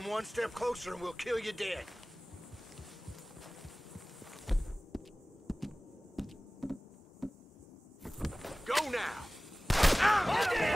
come one step closer and we'll kill you dead. Go now. Ah!